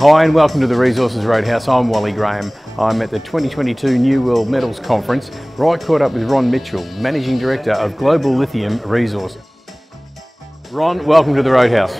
Hi and welcome to the Resources Roadhouse. I'm Wally Graham. I'm at the 2022 New World Metals Conference where I caught up with Ron Mitchell, Managing Director of Global Lithium Resources. Ron, welcome to the Roadhouse.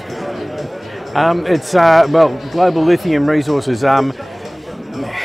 Um, it's, uh, well, Global Lithium Resources, um,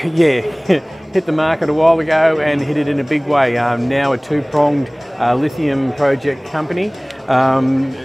yeah, hit the market a while ago and hit it in a big way. Um, now a two-pronged uh, lithium project company. Um,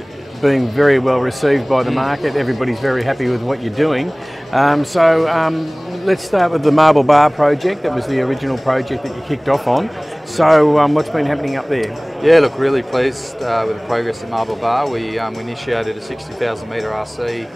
being very well received by the market. Everybody's very happy with what you're doing. Um, so um, let's start with the Marble Bar project. That was the original project that you kicked off on. So um, what's been happening up there? Yeah, look, really pleased uh, with the progress at Marble Bar. We, um, initiated a 60,000 metre RC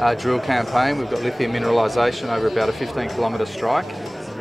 uh, drill campaign. We've got lithium mineralisation over about a 15 kilometre strike.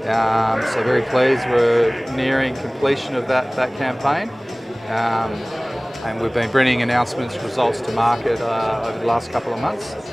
Um, so very pleased. We're nearing completion of that, that campaign. Um, and we've been bringing announcements, results to market uh, over the last couple of months.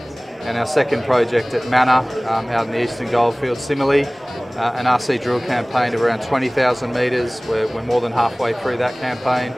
And our second project at Manna, um, out in the Eastern Goldfields, similarly, uh, an RC drill campaign of around 20,000 metres. We're, we're, more than halfway through that campaign.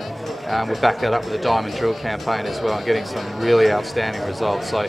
Um, we've backed that up with a diamond drill campaign as well and getting some really outstanding results. So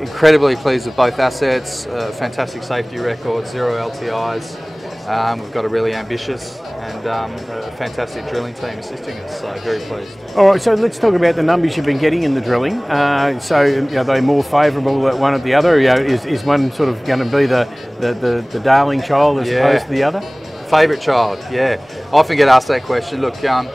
incredibly pleased with both assets, uh, fantastic safety record, zero LTIs. Um, we've got a really ambitious and um, a fantastic drilling team assisting us, so very pleased. All right, so let's talk about the numbers you've been getting in the drilling. Uh, so are they more favourable at one at the other? You know, is, is one sort of going to be the, the, the, the darling child as yeah. opposed to the other? Favourite child, yeah. I often get asked that question. Look, um,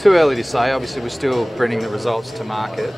too early to say. Obviously, we're still bringing the results to market.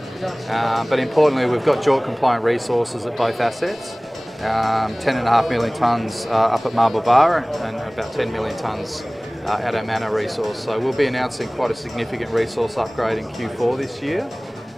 Um, but importantly, we've got JORC compliant resources at both assets. Um, 10.5 million tonnes uh, up at Marble Bar and about 10 million tonnes uh, at our Manna resource. So we'll be announcing quite a significant resource upgrade in Q4 this year.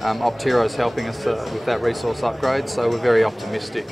Um, Optiro is helping us uh, with that resource upgrade, so we're very optimistic.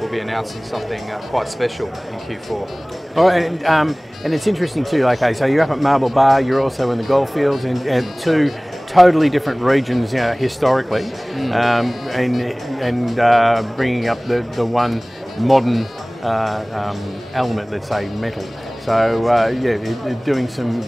We'll be announcing something uh, quite special in Q4. All right, and, um, and it's interesting too. Okay, so you're up at Marble Bar, you're also in the Goldfields, and, and two totally different regions you know, historically, mm. um, and and uh, bringing up the the one modern uh, um, element, let's say metal. So uh, yeah, doing some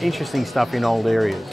interesting stuff in old areas.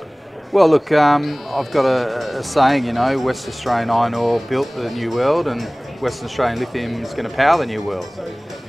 Well, look, um, I've got a, a, saying, you know, West Australian iron ore built the new world, and Western Australian lithium is going to power the new world.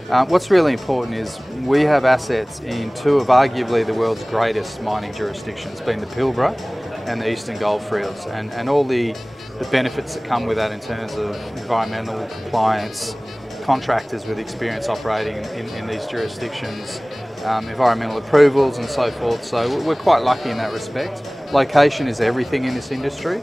Um, what's really important is we have assets in two of arguably the world's greatest mining jurisdictions, being the Pilbara and the Eastern Goldfields, and, and all the, the benefits that come with that in terms of environmental compliance, contractors with experience operating in, in these jurisdictions, um, environmental approvals and so forth. So we're quite lucky in that respect. Location is everything in this industry.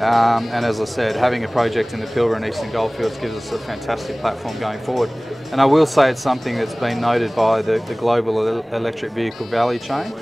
Um, and as I said, having a project in the Pilbara and Eastern Goldfields gives us a fantastic platform going forward. And I will say it's something that's been noted by the, the global electric vehicle value chain.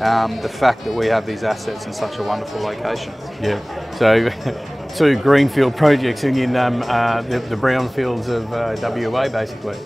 Um, the fact that we have these assets in such a wonderful location. Yeah, so two greenfield projects in um, uh, the, the brownfields of uh, WA basically.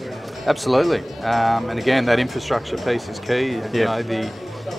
Absolutely, um, and again that infrastructure piece is key. Yeah. You know, the,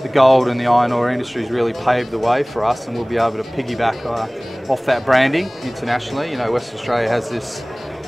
the gold and the iron ore industry has really paved the way for us and we'll be able to piggyback uh, off that branding internationally. You know, West Australia has this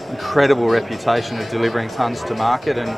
incredible reputation of delivering tonnes to market and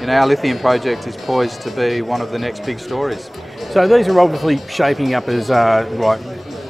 you know, our lithium project is poised to be one of the next big stories. So these are obviously shaping up as uh, right,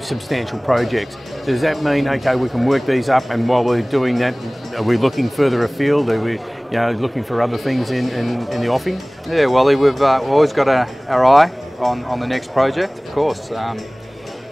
substantial projects. Does that mean, okay, we can work these up and while we're doing that, are we looking further afield? Are we you know, looking for other things in, in, in the offing? Yeah, Wally, we've, uh, always got a, our eye on, on the next project, of course. Um,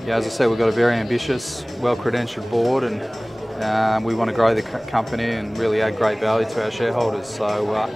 yeah, as I said, we've got a very ambitious, well-credentialed board and um, we want to grow the company and really add great value to our shareholders. So uh,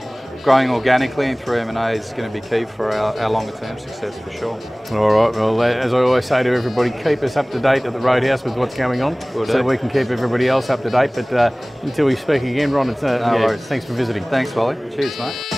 growing organically and through M&A is going to be key for our, our longer term success for sure. All right, well as I always say to everybody, keep us up to date at the Roadhouse with what's going on Will so we can keep everybody else up to date. But uh, until we speak again, Ron, it's, uh, no yeah, thanks for visiting. Thanks, Wally. Cheers, mate.